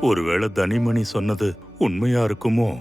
ஒருவேளை தனிமணி சொன்னது உண்மையா இருக்குமோ?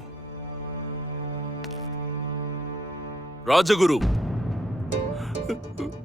ராஜகுரு.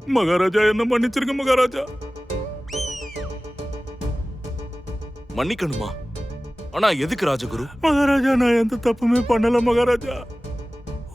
மகாராஜா என்ன மன்னிச்சிருங்க மகாராஜா. மன்னிக்கணுமா? ஆனா எதுக்கு ராஜகுரு? மகாராஜா நான் எந்த தப்புமே பண்ணல மகாராஜா.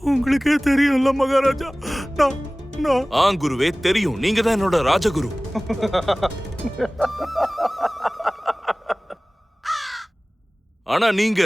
உங்களுக்கே தெரியும்ல மகாராஜா. நான் நான். ஆ குருவே தெரியும். நீங்க தான் என்னோட ராஜகுரு. ஆனா நீங்க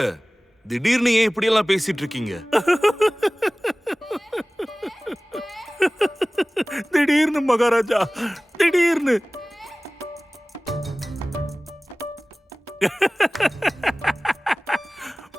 திடீர்னு ஏன் இப்படி எல்லாம் பேசிட்டு இருக்கீங்க? திடீர்னு மகாராஜா திடீர்னு.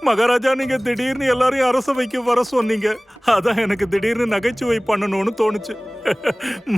மகாராஜா நீங்க திடீர்னு எல்லாரையும் அரசவைக்கு வர சொன்னீங்க. அதான் எனக்கு திடீர்னு நகைச்சுவை பண்ணணும்னு தோணுச்சு.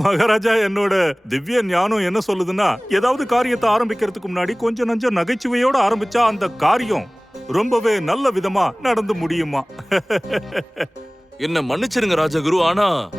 மகாராஜா என்னோட திவ்ய ஞானம் என்ன சொல்லுதுன்னா ஏதாவது காரியத்தை ஆரம்பிக்கிறதுக்கு முன்னாடி கொஞ்சம் நஞ்சம் நகைச்சுவையோட ஆரம்பிச்சா அந்த காரியம் ரொம்பவே நல்ல விதமா நடந்து முடியுமா? என்ன மன்னிச்சிருங்க ராஜகுரு ஆனா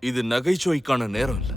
இது நகைச்சுவைக்கான நேரம் இல்ல.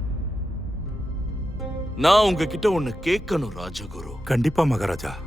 நான் உங்ககிட்ட ஒண்ணு கேட்கணும் ராஜகுரு. கண்டிப்பா மகாராஜா.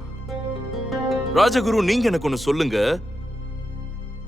ராஜகுரு நீங்க எனக்கு ஒண்ணு சொல்லுங்க.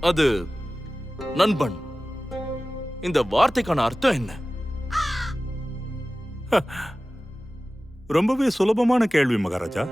அது நண்பன் இந்த வார்த்தைக்கான அர்த்தம் என்ன? ரொம்பவே சுலபமான கேள்வி மகாராஜா.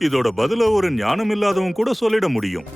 இதோட பதில ஒரு ஞானம் இல்லாதவன் கூட சொல்லிட முடியும்.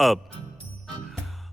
அ,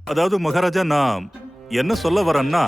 அதாவது மகாராஜா நான் என்ன சொல்ல வரேன்னா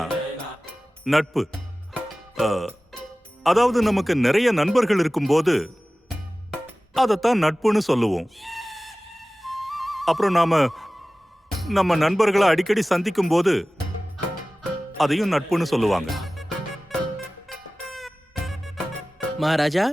நட்பு. அதாவது நமக்கு நிறைய நண்பர்கள் இருக்கும்போது அதைத்தான் நட்புன்னு சொல்லுவோம். அப்புறம் நாம நம்ம நண்பர்களை அடிக்கடி சந்திக்கும் போது அதையும் நட்புன்னு சொல்லுவாங்க. மகாராஜா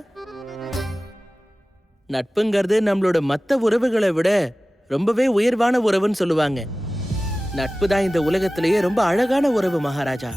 நட்புங்கிறது நம்மளோட மத்த உறவுகளை விட ரொம்பவே உயர்வான உறவுன்னு சொல்லுவாங்க. நட்பு தான் இந்த உலகத்திலேயே ரொம்ப அழகான உறவு மகாராஜா.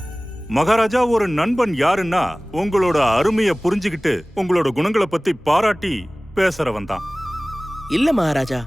மகாராஜா ஒரு நண்பன் யாருன்னா உங்களோட அருமைய புரிஞ்சுகிட்டு உங்களோட குணங்களை பத்தி பாராட்டி பேசுறவன் தான் இல்ல மகாராஜா.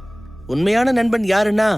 உண்மையான நண்பன் யாருன்னா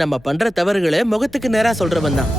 நம்ம பண்ற தவறுகளை முகத்துக்கு நேரா சொல்றவன் தான்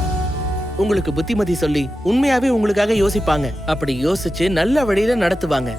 உங்களுக்கு புத்திமதி சொல்லி உண்மையாவே உங்களுக்காக யோசிப்பாங்க. அப்படி யோசிச்சு நல்ல வழியில நடத்துவாங்க.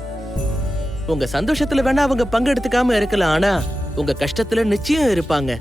உங்க சந்தோஷத்துல வேணா அவங்க பங்கெடுத்துக்காம இருக்கலாம் ஆனா உங்க கஷ்டத்துல நிச்சயம் இருப்பாங்க.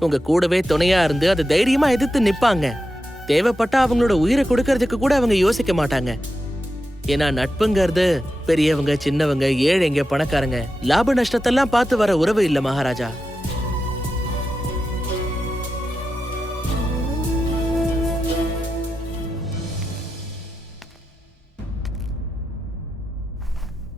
உங்க கூடவே துணையா இருந்து அதை தைரியமா எதிர்த்து நிப்பாங்க. தேவைப்பட்டா அவங்களோட உயிரை கொடுக்கறதுக்கு கூட அவங்க யோசிக்க மாட்டாங்க. ஏன்னா நட்புங்கிறது பெரியவங்க சின்னவங்க ஏழைங்க பணக்காரங்க லாப நஷ்டத்தெல்லாம் பார்த்து வர உறவு இல்ல மகாராஜா.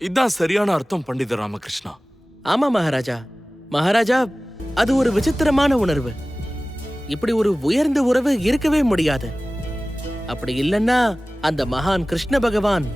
இதான் சரியான அர்த்தம் பண்டித ராமகிருஷ்ணா. ஆமா மகாராஜா. மகாராஜா அது ஒரு விசித்திரமான உணர்வு. இப்படி ஒரு உயர்ந்த உறவு இருக்கவே முடியாது. அப்படி இல்லைன்னா அந்த மகான் கிருஷ்ண பகவான்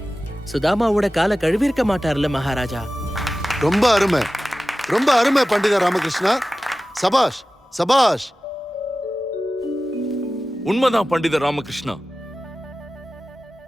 சுதாமாவோட காலை கழுவிருக்க மாட்டார்ல மகாராஜா. ரொம்ப அருமை. ரொம்ப அருமை பண்டித ராமகிருஷ்ணா. சபாஷ் சபாஷ். உண்மைதான் பண்டிதர் ராமகிருஷ்ணா.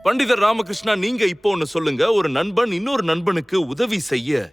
பண்டிதர் ராமகிருஷ்ணா நீங்க இப்போ ஒண்ணு சொல்லுங்க. ஒரு நண்பன் இன்னொரு நண்பனுக்கு உதவி செய்ய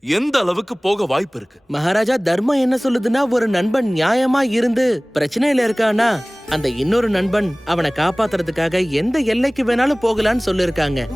எந்த அளவுக்கு போக வாய்ப்பு இருக்கு? மகாராஜா தர்மம் என்ன சொல்லுதுன்னா ஒரு நண்பன் நியாயமா இருந்து பிரச்சனையில இருக்கானா அந்த இன்னொரு நண்பன் அவனை காப்பாத்துறதுக்காக எந்த எல்லைக்கு வேணாலும் போகலான்னு சொல்லிருக்காங்க.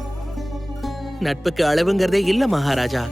நட்புக்கு அளவுங்கிறதே இல்ல மகாராஜா.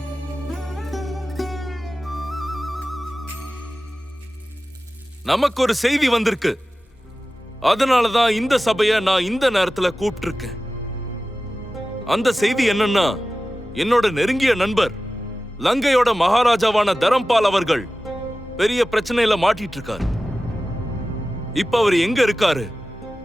நமக்கு ஒரு செய்தி வந்திருக்கு. அதனாலதான் இந்த சபைய நான் இந்த நேரத்துல கூப்பிட்டிருக்கேன். அந்த செய்தி என்னன்னா என்னோட நெருங்கிய நண்பர் லங்கையோட மகாராஜாவான தரம்பால் அவர்கள் பெரிய பிரச்சனையில மாட்டிட்டு இருக்காரு இப்ப அவர் எங்க இருக்காரு?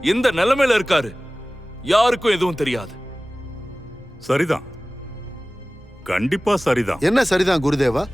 எந்த நிலைமையில இருக்காரு? யாருக்கும் எதுவும் தெரியாது. சரிதான். கண்டிப்பா சரிதான். என்ன சரிதான் குருதேவா?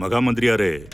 மகாமந்திரியாரே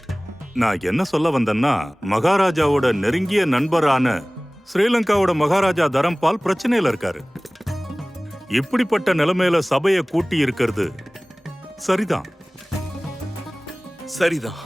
நான் என்ன சொல்ல வந்தேன்னா மகாராஜாவோட நெருங்கிய நண்பரான ஸ்ரீலங்காவோட மகாராஜா தரம்பால் பிரச்சனையில இருக்காரு. இப்படிப்பட்ட நிலைமையில சபையை கூட்டி இருக்கிறது சரிதான். சரிதான்.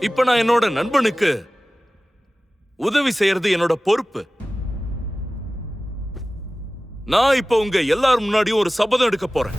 இப்ப நான் என்னோட நண்பனுக்கு உதவி செய்யறது என்னோட பொறுப்பு. நான் இப்ப உங்க எல்லார் முன்னாடியும் ஒரு சபதம் எடுக்க போறேன்.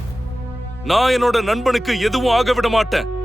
நான் என்னோட நண்பனுக்கு எதுவும் ஆக விட மாட்டேன்.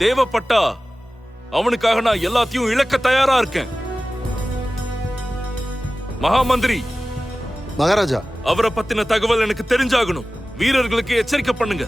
தேவைப்பட்டா அவனுக்காக நான் எல்லாத்தையும் இழக்க தயாரா இருக்கேன். மகாமந்திரி மகாராஜா. அவரை பத்தின தகவல் எனக்கு தெரிஞ்சாகணும். வீரர்களுக்கு எச்சரிக்கை பண்ணுங்க.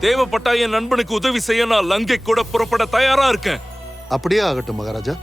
தேவைப்பட்டா என் நண்பனுக்கு உதவி செய்ய நான் லங்கை கூட புறப்பட தயாரா இருக்கேன். அப்படியே ஆகட்டும் மகாராஜா.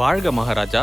வாழ்க மகாராஜா.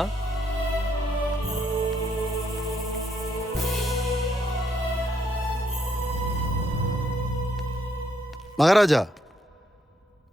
மகாராஜா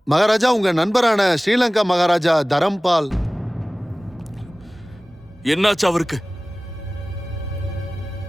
மகாராஜா உங்க நண்பரான ஸ்ரீலங்கா மகாராஜா தரம்பால். என்னாச்சு அவருக்கு?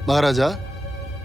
மகாராஜா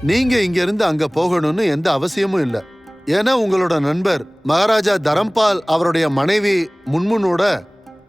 நீங்க இங்க இருந்து அங்க போகணும்னு எந்த அவசியமும் இல்ல. ஏன்னா உங்களோட நண்பர் மகாராஜா தரம்பால் அவருடைய மனைவி முன்முனோட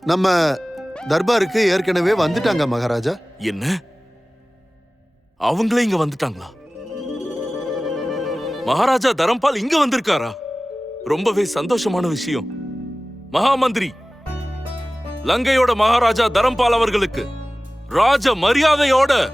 நம்ம தர்பாருக்கு ஏற்கனவே வந்துட்டாங்க மகாராஜா. என்ன? அவங்களே இங்க வந்துட்டாங்களா? மகாராஜா தரம்பால் இங்க வந்திருக்காரா? ரொம்பவே சந்தோஷமான விஷயம். மகாமந்திரி லங்கையோட மகாராஜா தரம்பால் அவர்களுக்கு ராஜ மரியாதையோட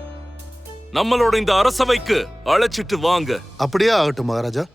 நம்மளோட இந்த அரசவைக்கு அழைச்சிட்டு வாங்க. அப்படியே ஆகட்டும் மகாராஜா.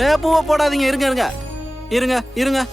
ஏ பூவை போடாதீங்க. இருங்க இருங்க. இருங்க இருங்க.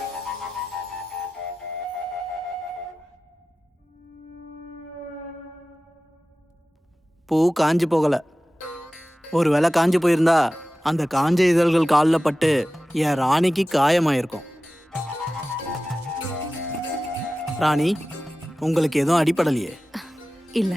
பூ காஞ்சு போகல. ஒருவேளை காஞ்சு போயிருந்தா அந்த காஞ்ச இதழ்கள் காலில் பட்டு என் ராணிக்கு காயமாயிருக்கும். ராணி உங்களுக்கு எதுவும் அடிப்படலையே இல்ல.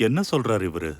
என்ன சொல்றாரு இவரு?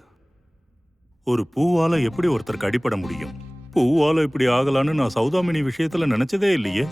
ஒரு பூவால எப்படி ஒருத்தருக்கு அடிபட முடியும்? பூவால இப்படி ஆகலான்னு நான் சௌதாமினி விஷயத்துல நினைச்சதே இல்லையே.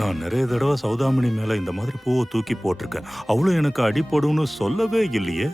நான் நிறைய தடவை சௌதாமினி மேல இந்த மாதிரி பூவை தூக்கி போட்டிருக்கேன். அவளும் எனக்கு அடிபடும்னு சொல்லவே இல்லையே.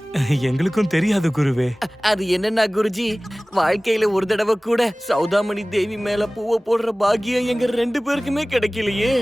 எங்களுக்கும் தெரியாது குருவே. அது என்னன்னா குருஜி வாழ்க்கையில ஒரு தடவை கூட சௌதாமணி தேவி மேல பூவை போடுற பாக்கியம் எங்க ரெண்டு பேருக்குமே கிடைக்கலையே.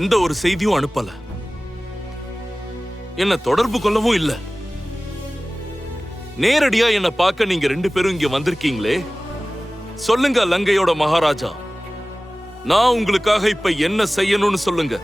எந்த ஒரு செய்தியும் அனுப்பல. என்ன தொடர்பு கொள்ளவும் இல்ல. நேரடியா என்ன பார்க்க நீங்க ரெண்டு பேரும் இங்க வந்திருக்கீங்களே. சொல்லுங்க லங்கையோட மகாராஜா. நான் உங்களுக்காக இப்ப என்ன செய்யணும்னு சொல்லுங்க.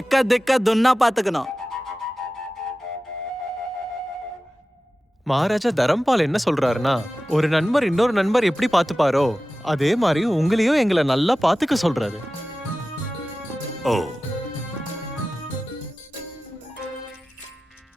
எக்க தெக்க தொன்னா பார்த்துக்கணும் மகாராஜா தரம்பால் என்ன சொல்றாருன்னா ஒரு நண்பர் இன்னொரு நண்பர் எப்படி பார்த்துப்பாரோ அதே மாதிரி உங்களையும் எங்களை நல்லா பார்த்துக்க சொல்றாரு. ஓ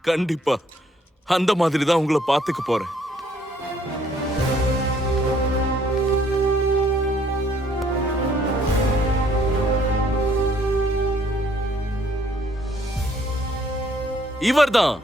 கண்டிப்பா. அந்த மாதிரி தான் உங்களை பார்த்துக்க போறேன். இவர்தான்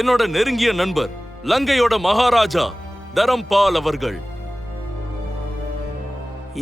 என்னோட நெருங்கிய நண்பர் லங்கையோட மகாராஜா தரம்பால் அவர்கள்.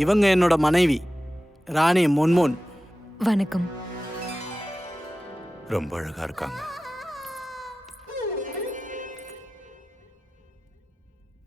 இவங்க என்னோட மனைவி ராணி முன்முன். வணக்கம். ரொம்ப அழகா இருக்காங்க.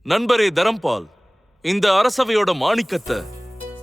நண்பரே தரம்பால் இந்த அரசவையோட மாணிக்கத்தை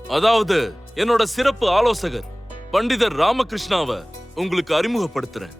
அதாவது என்னோட சிறப்பு ஆலோசகர் பண்டிதர் ராமகிருஷ்ணாவை உங்களுக்கு அறிமுகப்படுத்துறேன்.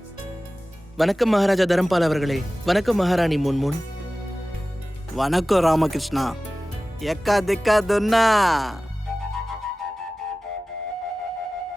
வணக்கம் மகாராஜா தரம்பால் அவர்களே. வணக்கம் மகாராணி முன்முன் வணக்கம் ராமகிருஷ்ணா. எக்கா திக்கா தொன்னா.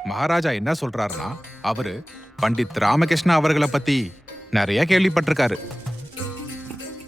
மகாராஜா என்ன சொல்றாருன்னா அவரு பண்டித் ராமகிருஷ்ணா அவர்களை பத்தி நிறைய கேள்விப்பட்டிருக்காரு.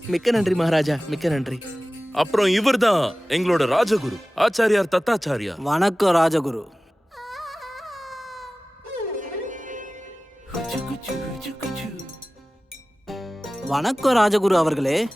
மிக்க நன்றி மகாராஜா மிக்க நன்றி. அப்புறம் இவர்தான் எங்களோட ராஜகுரு ஆச்சாரியார் தத்தாச்சாரியா. வணக்கம் ராஜகுரு. வணக்கம் ராஜகுரு அவர்களே.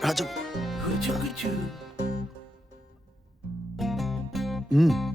ராஜா ம்.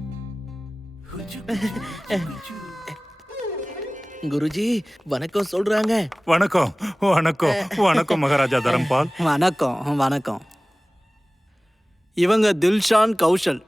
குருஜி வணக்கம் சொல்றாங்க. வணக்கம் வணக்கம் வணக்கம் மகாராஜா தரம்பால். வணக்கம் வணக்கம். இவங்க தில்ஷான் கௌஷல்.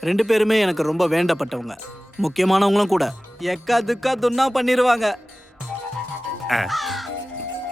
ரெண்டு பேருமே எனக்கு ரொம்ப வேண்டப்பட்டவங்க. முக்கியமானவங்களும் கூட. எக்கா துக்கா துன்னா பண்ணிடுவாங்க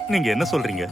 நீங்க என்ன சொல்றீங்க?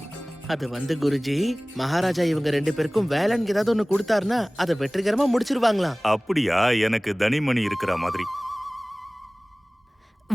அது வந்து குருஜி மகாராஜா இவங்க ரெண்டு பேருக்கும் வேலைன்னு ஏதாவது ஒண்ணு கொடுத்தாருன்னா அதை வெற்றிகரமா முடிச்சிருவாங்களாம். அப்படியா? எனக்கு தனிமணி இருக்கிற மாதிரி.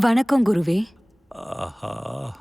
வணக்கம் குருவே. ஆஹா.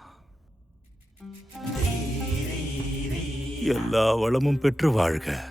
எல்லா வளமும் பெற்று வாழ்க.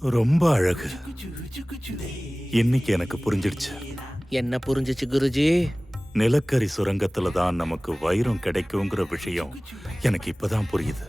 ரொம்ப அழகு. இன்னைக்கு எனக்கு புரிஞ்சிடுச்சு. என்ன புரிஞ்சுச்சு குருஜி? நிலக்கரி சுரங்கத்துல தான் நமக்கு வைரம் கிடைக்குங்கிற விஷயம் எனக்கு இப்பதான் புரியுது.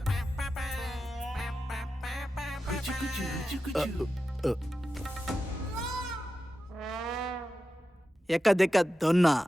எக்க தெக்க தொன்னா.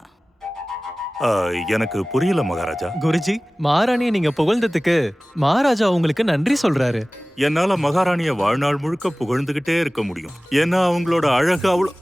ஆ, எனக்கு புரியல மகாராஜா. குருஜி மகாராணியை நீங்க புகழ்ந்ததுக்கு மகாராஜா உங்களுக்கு நன்றி சொல்றாரு. என்னால மகாராணிய வாழ்நாள் முழுக்க புகழ்ந்துகிட்டே இருக்க முடியும். ஏன்னா அவங்களோட அழகு அவ்வளோ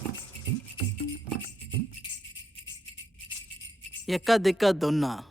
எக்க தெக்க தொன்னா.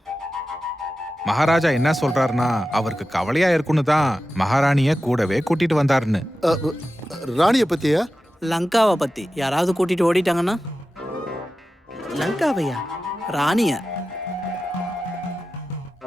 மகாராஜா என்ன சொல்றாருன்னா அவருக்கு கவலையா இருக்குன்னு தான் மகாராணிய கூடவே கூட்டிட்டு வந்தாருன்னு. ராணிய பத்தியா? லங்காவை பத்தி. யாராவது கூட்டிட்டு ஓடிட்டாங்கன்னா? லங்காவையா? ராணிய.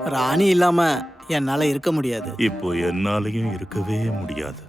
ராணி இல்லாம என்னால இருக்க முடியாது. இப்போ என்னாலையும் இருக்கவே முடியாது.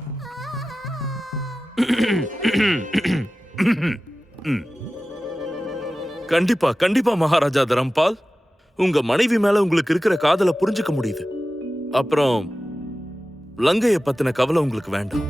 கண்டிப்பா கண்டிப்பா மகாராஜா தரம்பால். உங்க மனைவி மேல உங்களுக்கு இருக்கிற காதலை புரிஞ்சுக்க முடியுது. அப்புறம் லங்கைய பத்தின கவலை உங்களுக்கு வேண்டாம்.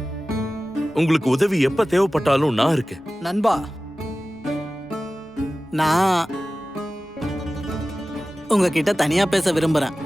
உங்களுக்கு உதவி எப்ப தேவைப்பட்டாலும் நான் இருக்கேன். நண்பா நான் உங்ககிட்ட தனியா பேச விரும்புறேன்.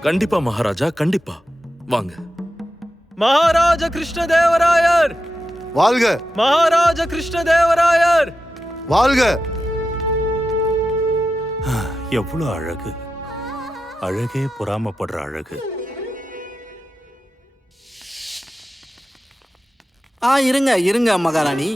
கண்டிப்பா மகாராஜா கண்டிப்பா. வாங்க. மகாராஜா கிருஷ்ணதேவராயர்! வாழ்க! மகாராஜா கிருஷ்ணதேவராயர்! வாழ்க! எவ்வளவு அழகு. அழகே பொறாமப்படுற அழகு. ஆ இருங்க இருங்க மகாராணி.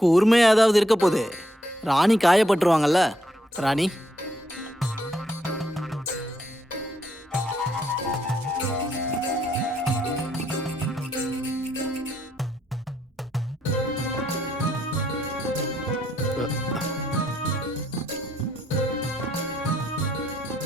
கூர்மை ஏதாவது இருக்க போகுது? ராணி காயப்பட்டுருவாங்கல்ல? ராணி.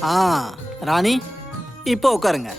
ஆ ராணி இப்போ உட்காருங்க.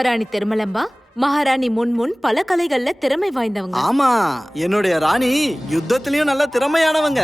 மகாராணி திருமலம்பா மகாராணி முன் முன் பல கலைகள்ல திறமை வாய்ந்தவங்க. ஆமா என்னுடைய ராணி யுத்தத்திலயும் நல்ல திறமையானவங்க.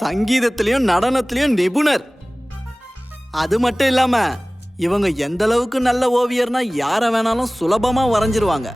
சங்கீதத்திலயும் நடனத்திலயும் நிபுணர். அது மட்டும் இல்லாம இவங்க எந்த அளவுக்கு நல்ல ஓவியர்னா யார வேணாலும் சுலபமா வரைஞ்சிருவாங்க.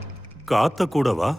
காத்த கூடவா?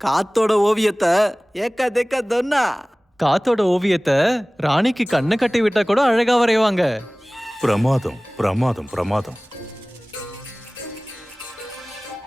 காத்தோட ஓவியத்தை ஏக்க தெக்க தொன்னா. காத்தோட ஓவியத்தை ராணிக்கு கண்ணு கட்டி விட்டா கூட அழகா வரைவாங்க. பிரமாதம் பிரமாதம் பிரமாதம்.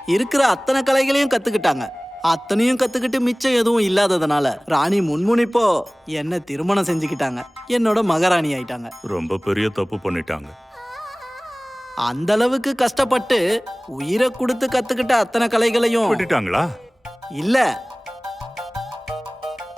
இருக்கிற அத்தனை கலைகளையும் கத்துக்கிட்டாங்க. அத்தனையும் கத்துக்கிட்டு மிச்சம் எதுவும் இல்லாததுனால ராணி முன்முனிப்போ என்ன திருமணம் செஞ்சுக்கிட்டாங்க. என்னோட மகாராணி ஆயிட்டாங்க. ரொம்ப பெரிய தப்பு பண்ணிட்டாங்க. அந்த அளவுக்கு கஷ்டப்பட்டு உயிரை கொடுத்து கத்துக்கிட்ட அத்தனை கலைகளையும் விட்டுட்டாங்களா? இல்ல.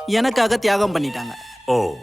எனக்காக தியாகம் பண்ணிட்டாங்க. ஓ.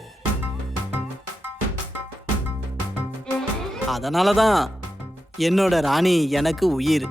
அதனால தான் என்னோட ராணி எனக்கு உயிர்.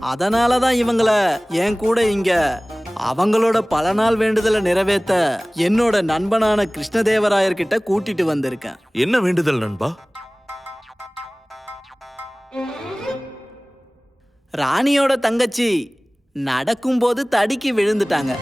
அதனால தான் இவங்கள என் கூட இங்க அவங்களோட பல நாள் வேண்டுதலை நிறைவேத்த என்னோட நண்பனான கிருஷ்ணதேவராயர்கிட்ட கூட்டிட்டு வந்திருக்கேன். என்ன வேண்டுதல் நண்பா? ராணியோட தங்கச்சி நடக்கும்போது தடுக்கி விழுந்துட்டாங்க.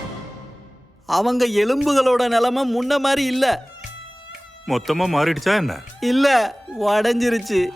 அவங்க எலும்புகளோட நிலைமை முன்ன மாதிரி இல்ல. மொத்தமா மாறிடுச்சா என்ன? இல்ல உடஞ்சிருச்சு.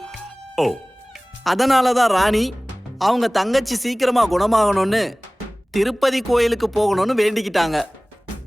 ஓ. அதனால தான் ராணி அவங்க தங்கச்சி சீக்கிரமா குணமாகணும்னு திருப்பதி கோயிலுக்கு போகணும்னு வேண்டிக்கிட்டாங்க.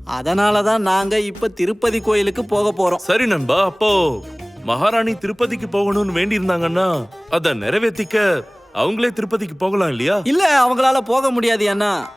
அதனால தான் நாங்க இப்ப திருப்பதி கோயிலுக்கு போக போறோம். சரி நண்பா அப்போ மகாராணி திருப்பதிக்கு போகணும்னு வேண்டி இருந்தாங்கன்னா அத நிறைவேத்திக்க அவங்களே திருப்பதிக்கு போகலாம் இல்லையா? இல்ல அவங்களால போக முடியாது அண்ணா.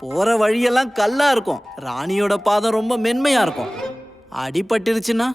போற வழியெல்லாம் கல்லா இருக்கும். ராணியோட பாதம் ரொம்ப மென்மையா இருக்கும். அடிபட்டுருச்சுன்னா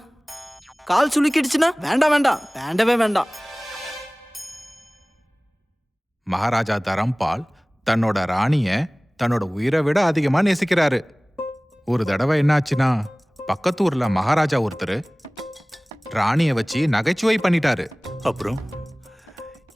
கால் சுளுக்கிடுச்சுன்னா? வேண்டாம் வேண்டாம் வேண்டவே வேண்டாம். மகாராஜா தரம்பால் தன்னோட ராணிய தன்னோட உயிரை விட அதிகமா நேசிக்கிறாரு. ஒரு தடவை என்னாச்சுன்னா பக்கத்து ஊர்ல மகாராஜா ஒருத்தர் ராணிய வச்சு நகைச்சுவை பண்ணிட்டாரு. அப்புறம்?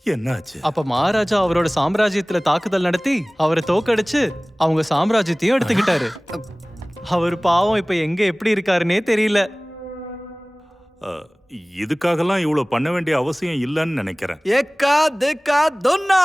என்னாச்சு? அப்ப மகாராஜா அவரோட சாம்ராஜ்யத்துல தாக்குதல் நடத்தி அவரை தோக்கடிச்சு அவங்க சாம்ராஜ்யத்தையும் எடுத்துக்கிட்டாரு. அவர் பாவம் இப்ப எங்க எப்படி இருக்காருன்னே தெரியல. இதுக்காகலாம் இவ்வளவு பண்ண வேண்டிய அவசியம் இல்லைன்னு நினைக்கிறேன். ஏக்கா தேக்கா தொன்னா!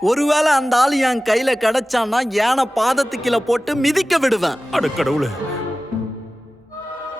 ஒருவேளை அந்த ஆள் என் கையில கிடைச்சான்னா யானை பாதத்து கீழே போட்டு மிதிக்க விடுவேன். அட கடவுளே.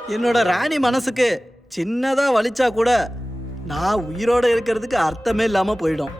என்னோட ராணி மனசுக்கு சின்னதா வலிச்சா கூட நான் உயிரோட இருக்கிறதுக்கு அர்த்தமே இல்லாம போயிடும்.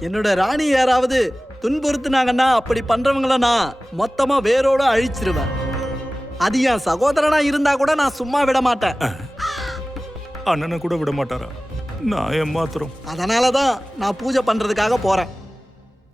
என்னோட ராணி யாராவது துன்புறுத்துனாங்கன்னா அப்படி பண்றவங்கள நான் மொத்தமா வேரோட அழிச்சிருவேன். அது என் சகோதரனா இருந்தா கூட நான் சும்மா விட மாட்டேன். அண்ணனை கூட விட மாட்டாரா? நான் ஏமாத்திரம் அதனால தான் நான் பூஜை பண்றதுக்காக போறேன்.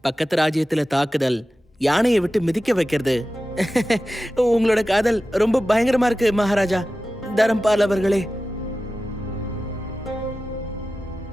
பக்கத்து ராஜ்யத்துல தாக்குதல் யானையை விட்டு மிதிக்க வைக்கிறது. உங்களோட காதல் ரொம்ப பயங்கரமா இருக்கு மகாராஜா. தரம்பால் அவர்களே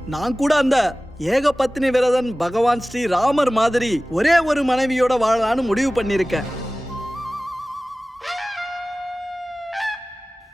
நான் கூட அந்த ஏகபத்தினி விரதன் பகவான் ஸ்ரீ ராமர் மாதிரி ஒரே ஒரு மனைவியோட வாழலான்னு முடிவு பண்ணியிருக்கேன்.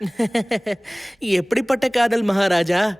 எப்படிப்பட்ட காதல் மகாராஜா?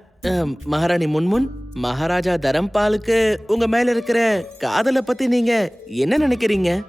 மகாராணி முன்முன் மகாராஜா தரம்பாலுக்கு உங்க மேல இருக்கிற காதலை பத்தி நீங்க என்ன நினைக்கிறீங்க?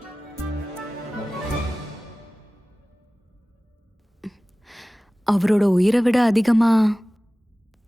அவரோட உயிரை விட அதிகமா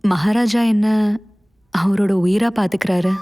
மகாராஜா என்ன அவரோட உயிரா பாத்துக்கிறாரு?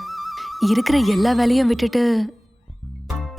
இருக்கிற எல்லா வேலையும் விட்டுட்டு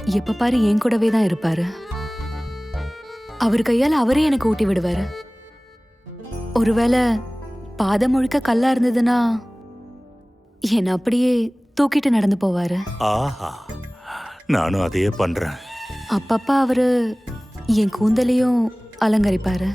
எப்ப பாரு என் கூடவே தான் இருப்பாரு. அவர் கையால் அவரே எனக்கு ஊட்டி விடுவாரு. ஒருவேளை பாதம் முழுக்க கல்லா இருந்ததுன்னா என்னை அப்படியே தூக்கிட்டு நடந்து போவாரு. ஆஹா நானும் அதையே பண்றேன். அப்பப்ப அவரு என் கூந்தலையும் அலங்கரிப்பாரு.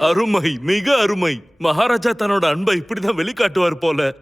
அருமை மிக அருமை. மகாராஜா தன்னோட அன்பை இப்படிதான் வெளிக்காட்டுவார் போல.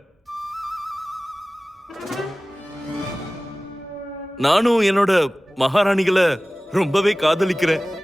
நானும் என்னோட மகாராணிகளை ரொம்பவே காதலிக்கிறேன்.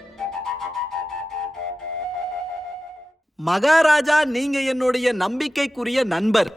மகாராஜா நீங்க என்னுடைய நம்பிக்கைக்குரிய நண்பர்.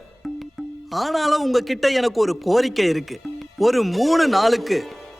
ஆனாலும் உங்ககிட்ட எனக்கு ஒரு கோரிக்கை இருக்கு. ஒரு மூணு நாளுக்கு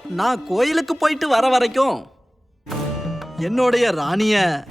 நான் கோயிலுக்கு போயிட்டு வர வரைக்கும் என்னுடைய ராணிய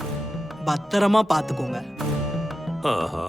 பத்திரமா பார்த்துக்கோங்க ஆஹா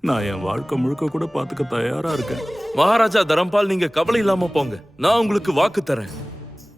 நான் என் வாழ்க்கை முழுக்க கூட பாத்துக்க தயாரா இருக்கேன். மகாராஜா தரம்பால் நீங்க கவலை இல்லாம போங்க. நான் உங்களுக்கு வாக்கு தரேன்.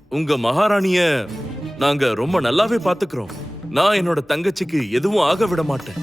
உங்க மகாராணிய நாங்க ரொம்ப நல்லாவே பாத்துக்கிறோம். நான் என்னோட தங்கச்சிக்கு எதுவும் ஆக விட மாட்டேன்.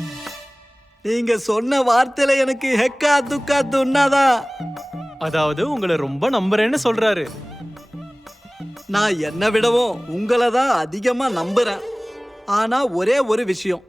நீங்க சொன்ன வார்த்தையில எனக்கு ஹெக்கா துக்கா துன்னாதான் அதாவது உங்களை ரொம்ப நம்புறேன்னு சொல்றாரு. நான் என்ன விடவும் உங்களை தான் அதிகமா நம்புறேன். ஆனா ஒரே ஒரு விஷயம்.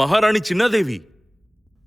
மகாராணி சின்னதேவி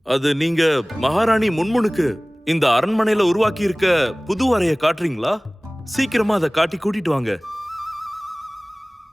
அது நீங்க மகாராணி முன்முனுக்கு இந்த அரண்மனையில உருவாக்கி இருக்க புது அறைய காட்டுறீங்களா? சீக்கிரமா அதை காட்டி கூட்டிட்டு வாங்க.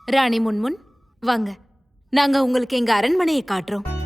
ராணி முன்முன் வாங்க. நாங்க உங்களுக்கு எங்க அரண்மனையை காட்டுறோம்.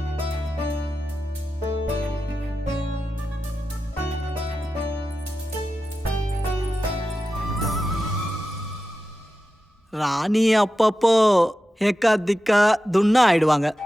ராணி அப்பப்போ ஹெக்கா திக்கா துன்னா ஆயிடுவாங்க.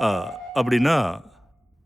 ஆ, அப்படின்னா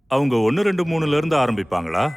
அவங்க ஒன்று ரெண்டு மூணுல இருந்து ஆரம்பிப்பாங்களா?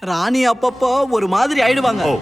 ராணி அப்பப்போ ஒரு மாதிரி ஆயிடுவாங்க. ஓ.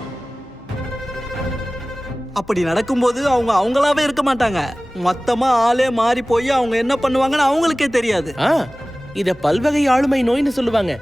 அப்படி நடக்கும்போது அவங்க அவங்களாவே இருக்க மாட்டாங்க. மொத்தமா ஆளே மாறி போய் அவங்க என்ன பண்ணுவாங்கன்னு அவங்களுக்கே தெரியாது. ஆ இத பல்வகை ஆளுமை நோய்னு சொல்லுவாங்க.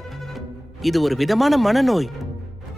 இது ஒரு விதமான மனநோய்.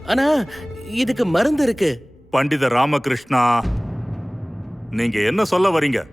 ஆனா இதுக்கு மருந்து இருக்கு. பண்டித ராமகிருஷ்ணா நீங்க என்ன சொல்ல வரீங்க?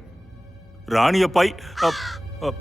ராணிய பை அப், அப்,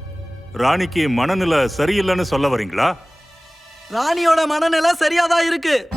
ராணிக்கு மனநிலை சரியில்லைன்னு சொல்ல வரீங்களா? ராணியோட மனநிலை சரியாதான் இருக்கு?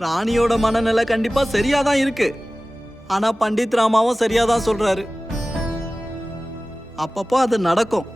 ராணியோட மனநிலை கண்டிப்பா சரியாதான் இருக்கு. ஆனா பண்டித் ராமாவும் சரியாதான் சொல்றாரு. அப்பப்போ அது நடக்கும்.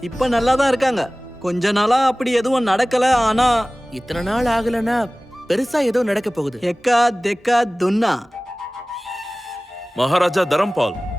இப்ப நல்லா தான் இருக்காங்க. கொஞ்ச நாளா அப்படி எதுவும் நடக்கல ஆனா இத்தனை நாள் ஆகலன்னா பெருசா ஏதோ நடக்க போகுது. எக்கா தெக்கா துன்னா. மகாராஜா தரம்பால்.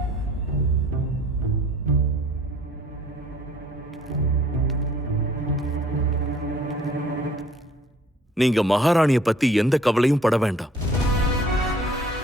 நீங்க மகாராணிய பத்தி எந்த கவலையும் பட வேண்டாம்.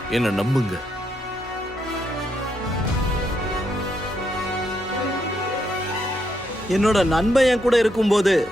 என்ன நம்புங்க. என்னோட நண்பன் என் கூட இருக்கும்போது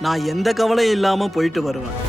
நான் எந்த கவலையும் இல்லாம போயிட்டு வருவேன்.